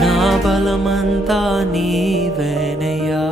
నా బలమంతా నీవేనయ్యా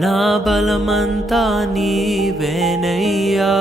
నా బలమంతా నీవేనయ్యా.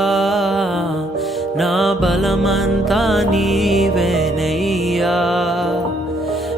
నా బలమంతా నీవేనయ్యా.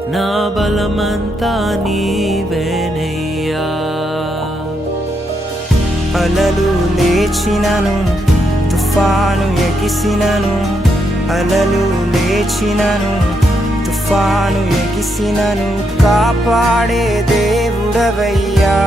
నా బలమంతా నీవేనయ్యా. అలలు లేచినను తుఫాను ఎగిసినను. అలలు లేచినను తుఫాను ఎగిసినను. కాపాడే దేవుడవయ్యా.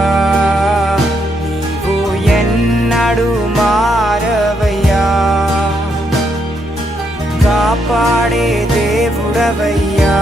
కాపాడే దేవుడవయ్యా.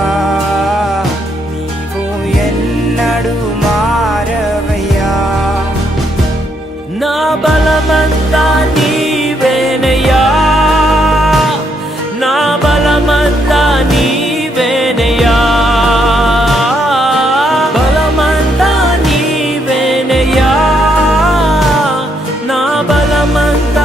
నీవు ఎన్నడూ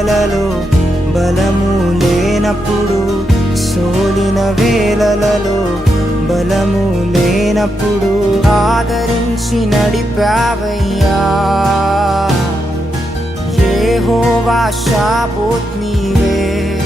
వేళలలో బలము లేనప్పుడు సోలిన వేళలలో బలము లేనప్పుడు ఆదరించి నడిపావయ్యా. యెహోవా షాబోత్ నీవే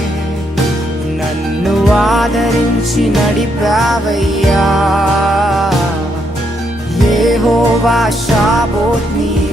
నన్ను ఆదరించి నడిపావయ్యా. యెహోవా షాబోత్ నీవే.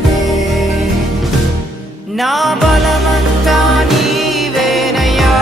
నా బలమంతా నీవేనయ్యా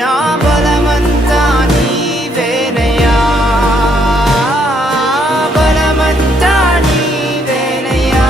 నా బలమంతా నీవేనయ్యా బలమంతా నీవేనయ్యా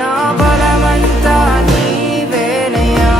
నా బలమంతా నీవేనయ్యా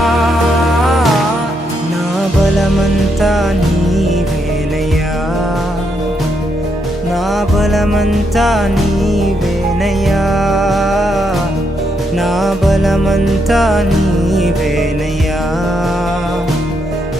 నా బలమంతా నీవేనయ్యా నా బలమంతా నీవేనయ్యా బలమంతా నీవేనయ్యా.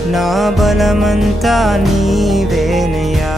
నా బలమంతా నీవేనయ్యా.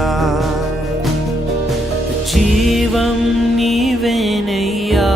జీవం నీవేనయ్యా.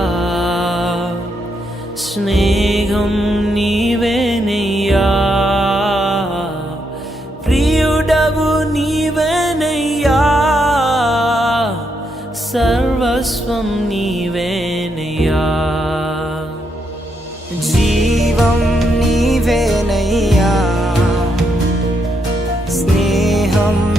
స్నేహం నీవేనయ్యా. ప్రియుడవు నీవేనయ్యా. సర్వస్వం నీవేనయ్యా.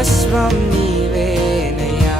సర్వస్వం నీవేనయా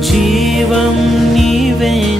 జీవం నీవేనయ్యా